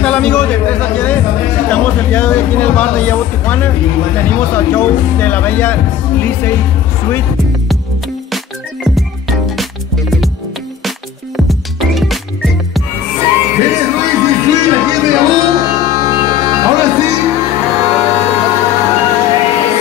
tal amigos de 3 HD? Estamos el día de hoy aquí en el bar de Yabo Tijuana. Venimos al show de la bella Lisey Sweet. ¿Eres Luis y Sweet aquí? Ahora sí.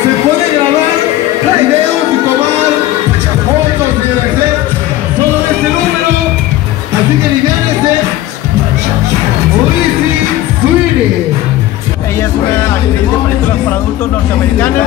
Se puede grabar videos adultos norteamericana.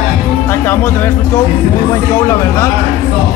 Acabamos de ver su show, muy buen show, la verdad.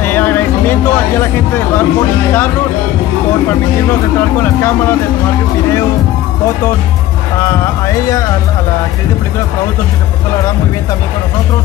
Eh, agradecimiento aquí a la gente del bar por invitarnos, por permitirnos entrar con las cámaras, de tomar video, fotos. A, ella, a, la- a la actriz de películas para adultos que se portó la verdad muy bien también con nosotros.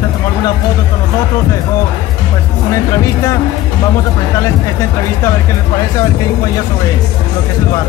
Se tomó algunas fotos con nosotros, se dejó pues, una entrevista. Vamos a presentarles esta entrevista a ver qué les parece, a ver qué dijo ella sobre lo que es el bar.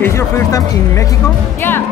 Is your first time in Mexico? Yeah.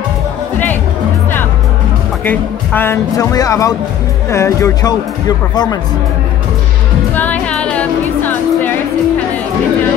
Today. Just now. Okay, and tell me about uh, your show, your performance. Well, I had a few songs there to kind of get down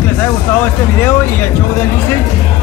que les haya gustado este video y el show de Alice.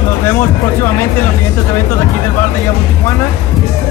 Nos vemos próximamente en los siguientes eventos aquí del bar de Yabu Tijuana.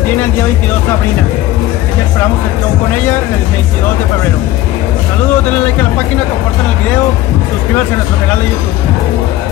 Viene el día 22 Sabrina. Así que esperamos el show con ella el 22 de febrero. Saludos, denle like a la página, compartan el video, suscríbanse a nuestro canal de YouTube.